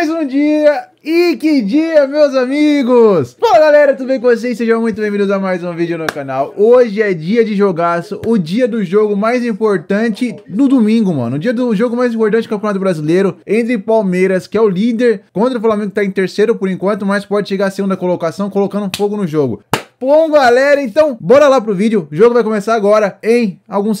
mais um dia e que dia, meus amigos! Fala galera, tudo bem com vocês? Sejam muito bem-vindos a mais um vídeo no canal. Hoje é dia de jogaço, o dia do jogo mais importante do domingo, mano. O dia do jogo mais importante do Campeonato Brasileiro entre Palmeiras, que é o líder, contra o Flamengo que tá em terceiro por enquanto, mas pode chegar a segunda colocação colocando fogo no jogo. Bom, galera, então bora lá pro vídeo. O jogo vai começar agora em alguns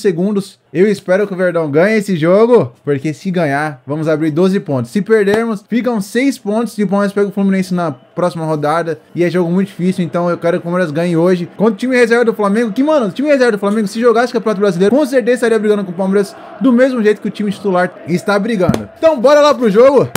segundos. Eu espero que o Verdão ganhe esse jogo, porque se ganhar, vamos abrir 12 pontos. Se perdermos, ficam 6 pontos e o Palmeiras pega o Fluminense na próxima rodada. E é jogo muito difícil, então eu quero que o Palmeiras ganhe hoje. Contra o time reserva do Flamengo, que, mano, o time reserva do Flamengo, se jogasse Campeonato Brasileiro, com certeza estaria brigando com o Palmeiras do mesmo jeito que o time titular está brigando. Então, bora lá pro jogo.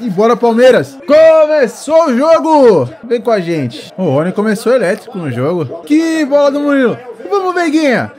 E bora Palmeiras! Começou o jogo! Vem com a gente. O Rony começou elétrico no jogo. Que bola do Murilo! Vamos, Veiguinha!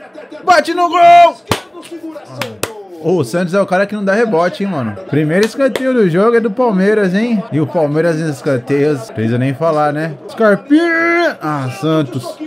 Bate no gol! Oh, o Santos é o cara que não dá rebote, hein, mano. Primeiro escanteio do jogo é do Palmeiras, hein? E o Palmeiras nos escanteios, precisa nem falar, né? Scarpinha! Ah, Santos.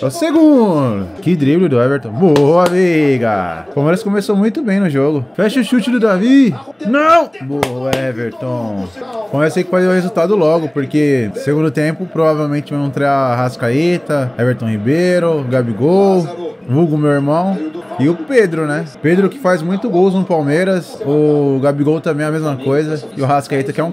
O segundo. Que drible do Everton. Boa, amiga. O Palmeiras começou muito bem no jogo. Fecha o chute do Davi. Não. Boa, Everton. Palmeiras tem que fazer o resultado logo, porque segundo tempo provavelmente vão entrar Rascaeta, Everton Ribeiro, Gabigol, Hugo, meu irmão. E o Pedro, né? Pedro que faz muito gols no Palmeiras. O Gabigol também é a mesma coisa. E o Rascaeta que é um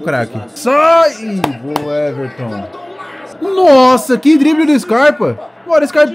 craque. Sai! Boa, Everton. Nossa, que drible do Scarpa. Bora, Scarpa.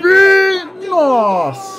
Nossa.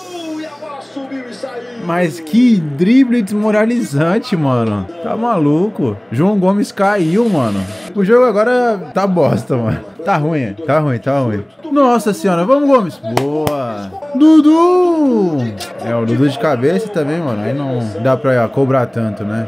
Mas que drible desmoralizante, mano. Tá maluco. João Gomes caiu, mano. O jogo agora tá bosta, mano. Tá ruim, tá ruim, tá ruim. Nossa senhora, vamos, Gomes. Boa. Dudu. É, o Dudu de cabeça também, mano. Aí não dá pra cobrar tanto, né?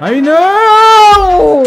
Aí não!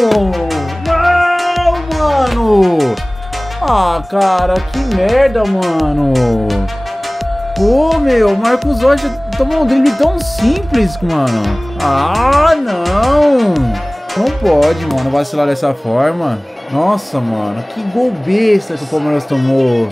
Não, mano! Ah, cara, que merda, mano. Pô, meu, o Marcos Rocha tomou um drible tão simples, mano. Ah, não. Não pode, mano, vacilar dessa forma. Nossa, mano, que gol besta que o Palmeiras tomou.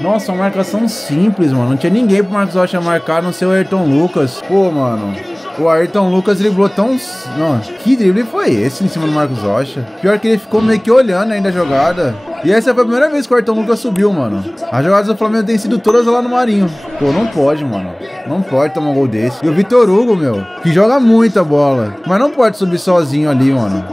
Nossa, uma marcação simples, mano. Não tinha ninguém pro Marcos Rocha marcar, no seu Ayrton Lucas. Pô, mano. O Ayrton Lucas driblou tão... Não, que drible foi esse em cima do Marcos Rocha? Pior que ele ficou meio que olhando ainda a jogada. E essa foi a primeira vez que o Ayrton Lucas subiu, mano. As jogadas do Flamengo têm sido todas lá no Marinho. Pô, não pode, mano. Não pode tomar um gol desse. E o Vitor Hugo, meu, que joga muita bola. Mas não pode subir sozinho ali, mano.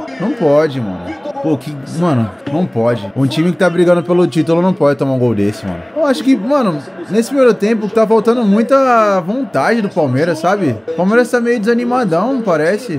Não pode, mano. Pô, que. Mano, não pode. Um time que tá brigando pelo título não pode tomar um gol desse, mano. Eu acho que, mano, nesse primeiro tempo tá faltando muita vontade do Palmeiras, sabe? O Palmeiras tá meio desanimadão, parece.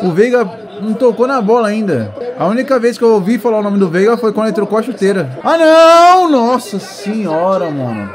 O Veiga não tocou na bola ainda. A única vez que eu ouvi falar o nome do Veiga foi quando ele trocou a chuteira. Ah, não! Nossa senhora, mano.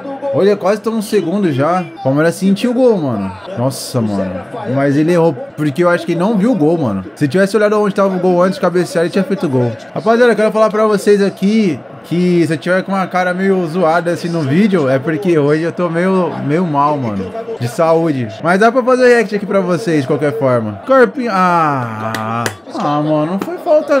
Olha, quase estamos um segundo já. O Palmeiras sentiu o gol, mano. Nossa, mano. Mas ele errou, porque eu acho que ele não viu o gol, mano. Se tivesse olhado onde estava o gol antes cabecear, ele tinha feito o gol. Rapaziada, eu quero falar pra vocês aqui que se eu tiver com uma cara meio zoada assim no vídeo, é porque hoje eu tô meio, meio mal, mano. De saúde. Mas dá pra fazer react aqui pra vocês, de qualquer forma. Corpinho. Ah. Ah, mano, não foi falta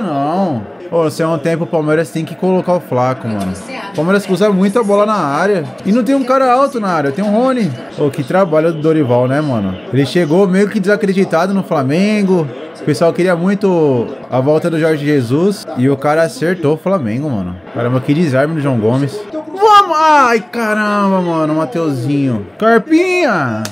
não. Pô, se é um tempo, o Palmeiras tem que colocar o Flaco, mano. O Palmeiras usa muita bola na área. E não tem um cara alto na área, tem um Rony. Pô, que trabalho do Dorival, né, mano? Ele chegou meio que desacreditado no Flamengo. O pessoal queria muito a volta do Jorge Jesus. E o cara acertou o Flamengo, mano. Caramba, que desarme do João Gomes. Vamos! Ai, caramba, mano, Mateuzinho. Carpinha!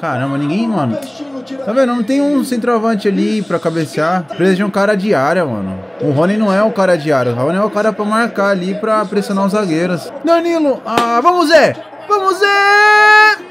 Caramba, ninguém, mano. Tá vendo? Não tem um centroavante ali pra cabecear. Precisa de um cara de área, mano. O Rony não é o cara de área. O Rony é o cara pra marcar ali, pra pressionar os zagueiros. Danilo! Ah, vamos, Zé! Vamos, Zé!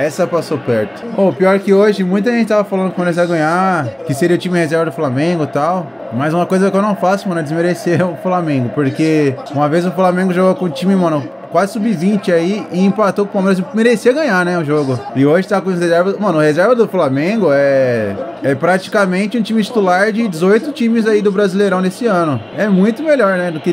Essa passou perto. Oh, pior que hoje, muita gente tava falando que o ia ganhar, que seria o time reserva do Flamengo e tal. Mas uma coisa que eu não faço, mano, é desmerecer o Flamengo. Porque uma vez o Flamengo jogou com o time, mano, quase sub-20 aí e empatou com o Palmeiras. Merecia ganhar, né, o jogo. E hoje tá com os reservas. Mano, o reserva do Flamengo é, é praticamente um time titular de 18 times aí do Brasileirão nesse ano. É muito melhor, né, do que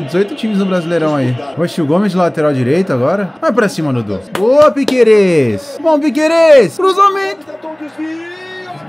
18 times do Brasileirão aí. Oxe, o Gomes de lateral direito agora. Vai pra cima, Dudu. Boa, Piquerez. Bom, Piquerez. Cruzamento.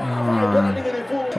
Ah.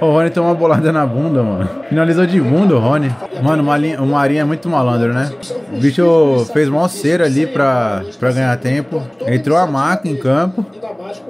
O Rony tomou uma bolada na bunda, mano. Finalizou de bunda o Rony. Mano, o Marinho é muito malandro, né? O bicho fez mó cera ali pra, pra ganhar tempo. Entrou a maca em campo.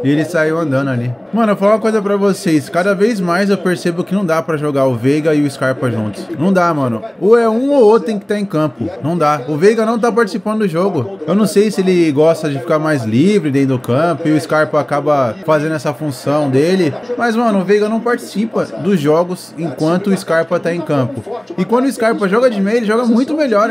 E ele saiu andando ali. Mano, eu vou falar uma coisa pra vocês. Cada vez mais eu percebo que não dá pra jogar o Veiga e o Scarpa juntos. Não dá, mano. Ou é um ou outro tem que estar tá em campo. Não dá. O Veiga não tá participando do jogo. Eu não sei se ele gosta de ficar mais livre dentro do campo e o Scarpa acaba fazendo essa função dele. Mas, mano, o Veiga não participa dos jogos enquanto o Scarpa tá em campo. E quando o Scarpa joga de meio, ele joga muito melhor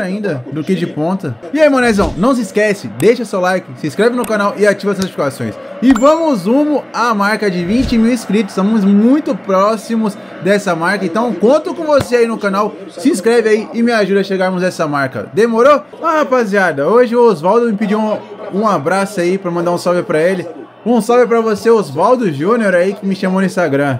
ainda do que de ponta. E aí, manezão, não se esquece, deixa seu like, se inscreve no canal e ativa as notificações. E vamos rumo à marca de 20 mil inscritos. Estamos muito próximos dessa marca. Então conto com você aí no canal. Se inscreve aí e me ajuda a chegarmos a essa marca. Demorou? Ah, rapaziada, hoje o Oswaldo me pediu um, um abraço aí para mandar um salve para ele. Um salve para você, Oswaldo Júnior aí que me chamou no Instagram.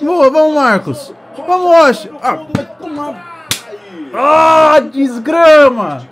Boa, vamos, Marcos. Vamos, Osh. Ah, ah, desgrama!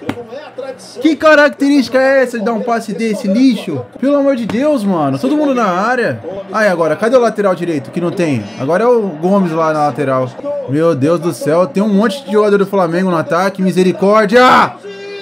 Que característica é essa de dar um passe desse, lixo? Pelo amor de Deus, mano. Todo mundo na área. Ai, agora, cadê o lateral direito que não tem? Agora é o Gomes lá na lateral. Meu Deus do céu, tem um monte de jogador do Flamengo no ataque. Misericórdia!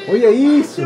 Olha isso!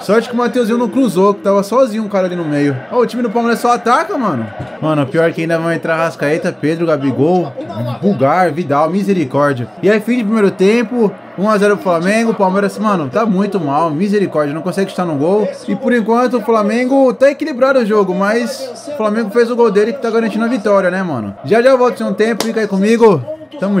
Sorte que o Mateuzinho não cruzou, que tava sozinho um cara ali no meio. Oh, o time do Palmeiras só ataca, mano. Mano, pior que ainda vão entrar Rascaeta, Pedro, Gabigol, Bulgar, Vidal, misericórdia. E aí, fim de primeiro tempo, 1x0 pro Flamengo, o Palmeiras, mano, tá muito mal, misericórdia, não consegue estar no gol. E por enquanto o Flamengo tá equilibrado o jogo, mas o Flamengo fez o gol dele que tá garantindo a vitória, né, mano? Já já volto sem um tempo, fica aí comigo. Tamo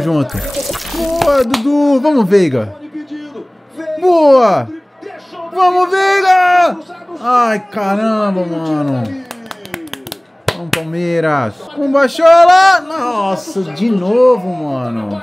junto. Boa, Dudu, vamos, Veiga. Boa! Vamos, Veiga! Ai, caramba, mano. Vamos, Palmeiras. Um Baixola! Nossa, de novo, mano.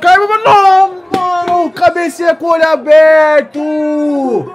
Caiu, não, mano. Cabeceia com o olho aberto.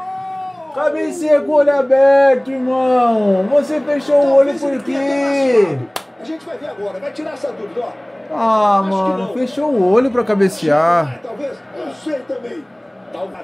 Cabeceia com o olho aberto, irmão. Você fechou o olho por quê? A gente vai ver agora, vai tirar essa dúvida, ó. Ah, mano, fechou o olho pra cabecear. Talvez, não sei também.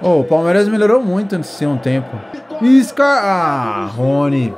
Oh, o Palmeiras melhorou muito nesse um tempo. Isca. Ah, Rony.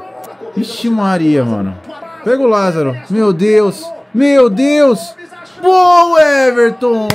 Ixi, Maria, mano. Pega o Lázaro. Meu Deus. Meu Deus. Boa, Everton.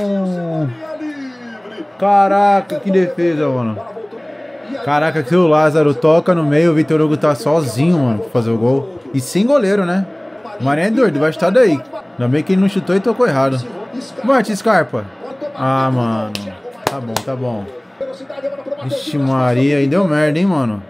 Caraca, que defesa, mano. Caraca, que o Lázaro toca no meio, o Vitor Hugo tá sozinho, mano, pra fazer o gol. E sem goleiro, né? O Mané é doido, vai estar daí. Ainda bem que ele não chutou e tocou errado. Bate, Scarpa. Ah, mano. Tá bom, tá bom. Vixe Maria, aí deu merda, hein, mano.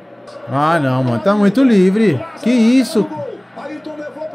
Ah, não, mano. Tá muito livre. Que isso?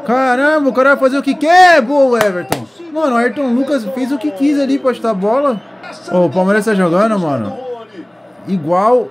Caramba, o cara vai fazer o que quer, boa, Everton. Mano, o Ayrton Lucas fez o que quis ali pra chutar a bola. Oh, o Palmeiras tá jogando, mano. Igual.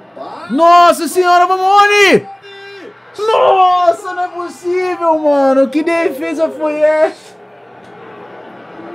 Nossa senhora, vamos, Oni! Nossa, não é possível, mano. Que defesa foi essa?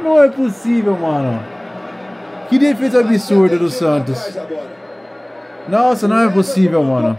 Não é possível, mano. Que defesa absurda do Santos. Nossa, não é possível, mano.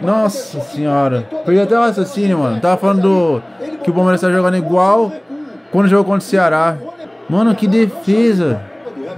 Nossa senhora. Perdi até o raciocínio, mano. Tava falando do, que o Palmeiras tá jogando igual quando jogou contra o Ceará. Mano, que defesa.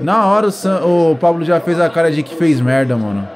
Na hora o, San, o Pablo já fez a cara de que fez merda, mano.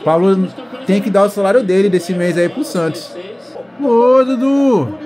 O Pablo tem que dar o salário dele desse mês aí pro Santos. Ô, Dudu.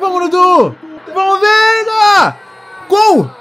Vamos, Dudu. Vamos, Veiga. Gol.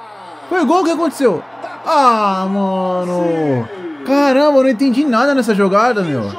Foi gol, o que aconteceu? Ah, mano. Caramba, eu não entendi nada nessa jogada, meu.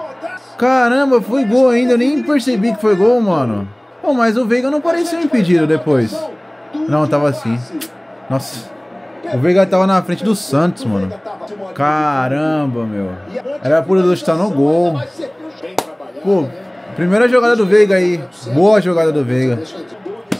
Caramba, foi gol ainda. Eu nem percebi que foi gol, mano. Pô, mas o Veiga não pareceu impedido depois. Não, tava assim. Nossa. O Veiga tava na frente do Santos, mano. Caramba, meu. Era por Deus estar no gol. Pô, primeira jogada do Veiga aí. Boa jogada do Veiga.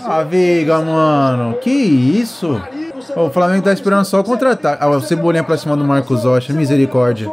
Ah, Veiga, mano. Que isso? O Flamengo tá esperando só contra-ataque. Ah, o Cebolinha pra cima do Marcos Rocha. Misericórdia.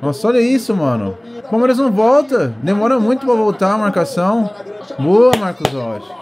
Nossa, olha isso, mano. O Palmeiras não volta. Demora muito pra voltar a marcação. Boa, Marcos Rocha.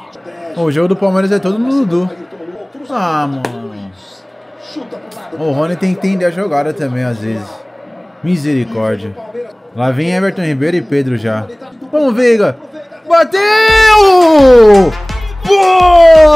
o jogo do Palmeiras é todo no Dudu. Ah, mano. O Rony tem que entender a jogada também, às vezes. Misericórdia. Lá vem Everton Ribeiro e Pedro já. Vamos, Veiga. Bateu! Boa!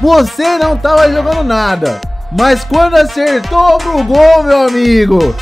Você não estava jogando nada, mas quando acertou pro gol, meu amigo,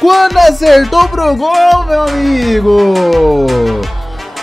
Quando acertou pro gol, meu amigo!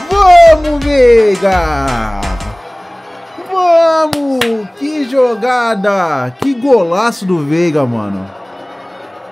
Vamos, Veiga! Vamos! Que jogada! Que golaço do Veiga, mano!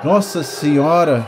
Nossa senhora!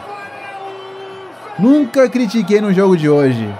Nunca critiquei no jogo de hoje.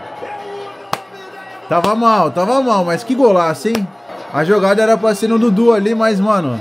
Tava mal, tava mal, mas que golaço, hein? A jogada era pra ser no Dudu ali, mas, mano,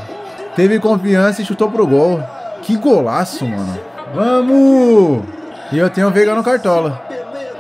teve confiança e chutou pro gol. Que golaço, mano. Vamos! E eu tenho o Veiga no Cartola.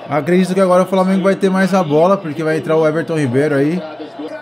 Acredito que agora o Flamengo vai ter mais a bola, porque vai entrar o Everton Ribeiro aí.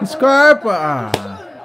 Scarpa! Ah,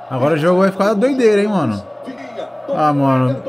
agora o jogo vai ficar doideira, hein, mano. Ah, mano.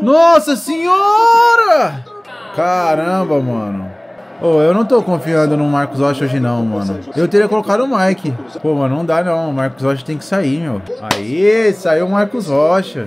Nossa senhora! Caramba, mano. Ô, oh, eu não tô confiando no Marcos Rocha hoje não, mano. Eu teria colocado o Mike. Pô, mano, não dá não. O Marcos Rocha tem que sair, meu. Aí, saiu o Marcos Rocha.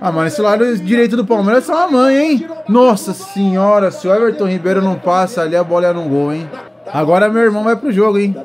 Ah, mano, esse lado direito do Palmeiras é uma mãe, hein? Nossa senhora, se o Everton Ribeiro não passa ali, a bola é no gol, hein? Agora meu irmão vai pro jogo, hein?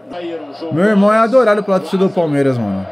Meu irmão é adorado pela torcida do Palmeiras, mano.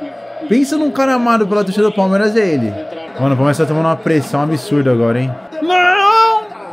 Pensa num cara amado pela torcida do Palmeiras, é ele. Mano, o Palmeiras tá tomando uma pressão absurda agora, hein? Não!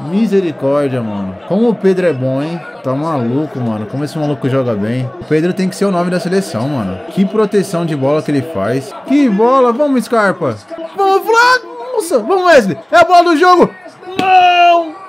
Misericórdia, mano. Como o Pedro é bom, hein? Tá maluco, mano. Como esse maluco joga bem. O Pedro tem que ser o nome da seleção, mano. Que proteção de bola que ele faz. Que bola. Vamos, Scarpa. Vamos, Flávio. Nossa, vamos, Wesley. É a bola do jogo. Não!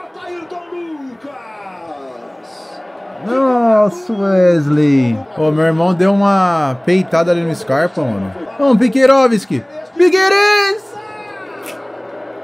Nossa, Wesley. Ô, meu irmão deu uma peitada ali no Scarpa, mano. Vamos, Piqueirovski. Piqueires!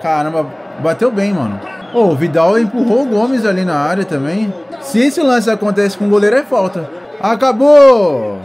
Caramba, bateu bem, mano. Oh, o Vidal empurrou o Gomes ali na área também. Se esse lance acontece com o goleiro, é falta. Acabou!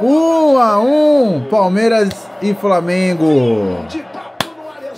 1 um a 1 um, Palmeiras e Flamengo.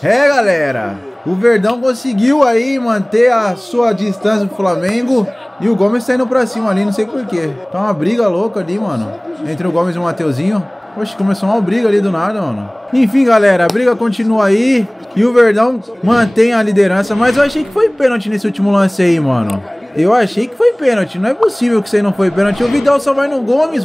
É, galera. O Verdão conseguiu aí manter a sua distância do Flamengo. E o Gomes tá indo pra cima ali, não sei porquê. Tá uma briga louca ali, mano. Entre o Gomes e o Mateuzinho. Poxa, começou uma briga ali do nada, mano. Enfim, galera, a briga continua aí. E o Verdão mantém a liderança. Mas eu achei que foi pênalti nesse último lance aí, mano. Eu achei que foi pênalti. Não é possível que isso aí não foi pênalti. O Vidal só vai no Gomes,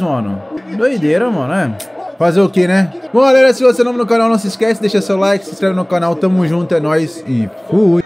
mano. Doideira, mano, é. Fazer o que, né? Bom, galera, se você é novo no canal, não se esquece, deixa seu like, se inscreve no canal. Tamo junto, é nóis e fui.